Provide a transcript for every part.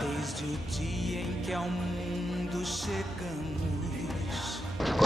Desde o dia em que ao mundo chegamos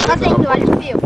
Tá dentro, olha o fio.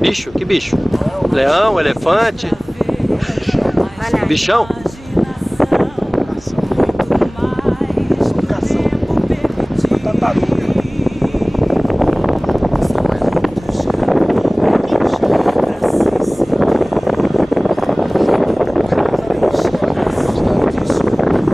Bicho, que bicho? Leão, elefante, bichão?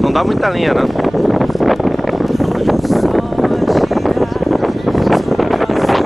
Não dá muita linha, né?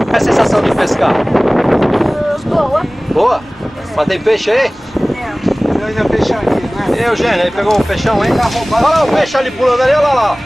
Qual é a sensação de pescar? Boa. Boa? Mas tem peixe aí? Eu ainda fechei aqui, né? E Eugênio, aí pegou um peixão, hein? Olha lá o peixe ali pulando ali, olha lá, lá.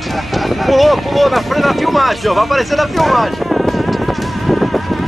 Pulou, pulou na frente da filmagem, ó. Vai aparecer na filmagem.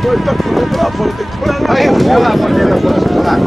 Ele tá pulando lá fora, tem que pular lá. Aí, lá, bandeira, pular.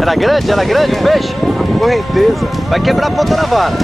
Era grande? Era grande o peixe? correnteza. Vai quebrar a ponta da vara.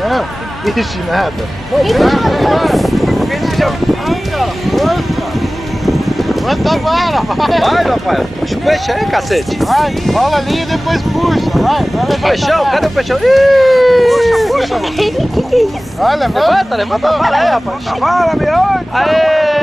Não, peixe nada. Levanta a vara, vai. Vai, papai. Puxa o peixe aí, cacete. Vai, rola ali e depois puxa. Vai, vai. Peixão, cadê vara. o peixão? Ih! Puxa, puxa. que que é isso? Vai, levanta. Levanta, levanta a vara aí, rapaz. Fala, meu. Aê,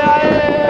aê!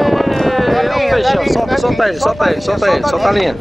Olha o peixão, solta, solta ele, solta ele, solta ele, solta a linha.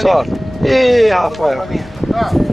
Solta. Ih, Rafael.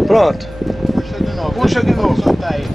Pronto. Puxa de novo. Puxa de novo. Solta aí.